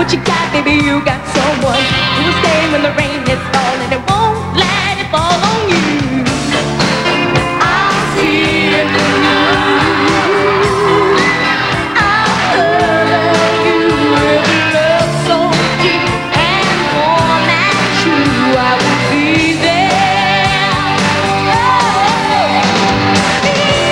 What you got, baby, you got someone who will stay when the rain is falling.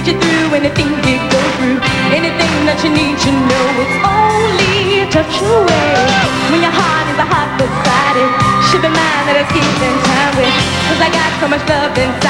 Get you through anything you go through, anything that you need. You know it's only a touch away. When your heart is a heart beside it, should be mine that it's keeping time with. Cause I got so much love inside